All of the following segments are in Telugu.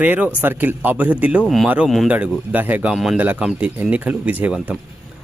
స్వేరో సర్కిల్ అభివృద్ధిలో మరో ముందడుగు దహేగా మండల కమిటీ ఎన్నికలు విజయవంతం.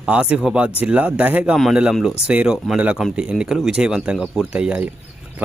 ఆసిఫాబాద్ జిల్లా దహేగా మండలంలో స్వేరో మండల కమిటీ ఎన్నికలు విజయవంతంగా పూర్తయ్యాయి.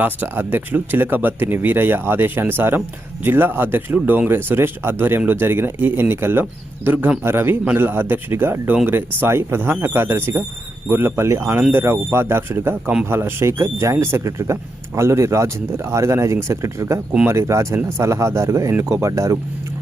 రాష్ట్ర అధ్యక్షులు చిలకబత్తిని వీరయ్య ఆదేశానుసారం జిల్లా అధ్యక్షులు డోంగ్రే సురేష్ ఆధ్వర్యంలో జరిగిన ఈ ఎన్నికల్లో దుర్గం రవి మండల అధ్యక్షుడిగా డోంగ్రే సాయి ప్రధాన కార్యదర్శిగా గొర్లపల్లి ఆనందరావు ఉపాధ్యక్షుడిగా కంభాల శేఖర్ జాయింట్ సెక్రటరీగా అల్లూరి రాజేందర్ ఆర్గనైజింగ్ సెక్రటరీగా కుమ్మరి రాజన్న సలహాదారుగా ఎన్నుకోబడ్డారు.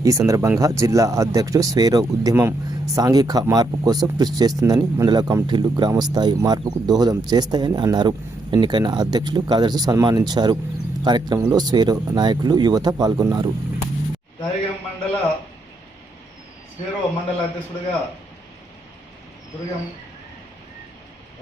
ఈ సందర్భంగా జిల్లా అధ్యక్షుడు స్వేరో ఉద్యమం సాంఘిక మార్పు కోసం కృషి చేస్తుందని మండల కమిటీలు గ్రామస్థాయి మార్పుకు దోహదం చేస్తాయని అన్నారు. ఎన్నికైన అధ్యక్షులు కార్యదర్శి సన్మానించారు. కార్యక్రమంలో స్వేరో నాయకులు యువత పాల్గొన్నారు. దారిగం మండల స్వేరో మండల అధ్యక్షుడిగా దుర్గం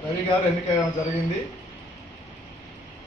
రవి గారు ఎన్నికయడం జరిగింది.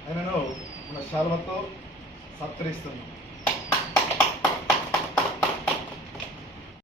ఆయనను మన శాల్వతో సత్కరిస్తున్నాం.